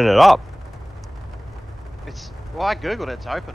it up. It's well, I googled it. It's open.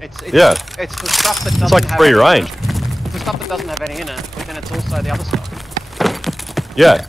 It's, it's Yeah. It's the stuff that doesn't It's like free any- range. It's the stuff that doesn't have any in it, but then it's also the other stuff. Yeah.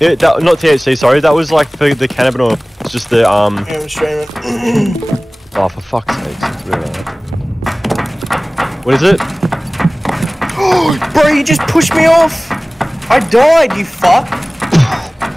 It, that, not THC, sorry. That was like for the cannabinoid. It's just the um. Yeah, I'm streaming. Oh, for fuck's sake! It's really hard. What is it? Oh bro, you just pushed me off. I died, you fuck.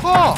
Oh!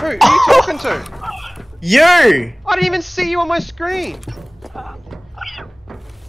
Who are you talking to? You. I didn't even see you on my screen.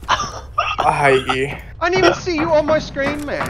I hate you. I didn't even see you on my screen, man.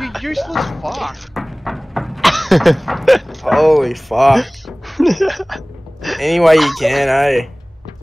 You useless fuck. Holy fuck. Any way you can, eh?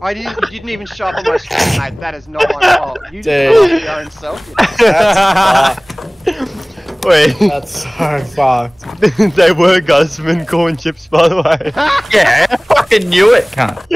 I didn't, you didn't even show up on my screen, mate. That is not my fault. You Dude. did your own self. you know. That's fucked. Wait, That's so fucked. they were Guzman corn chips, by the way. Yeah, I fucking knew it, cunt.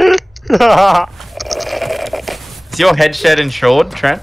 Is your head shed insured, Trent?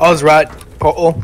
I was right, Paul.